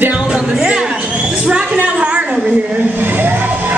down on the stage. Yeah, just rocking out hard over here.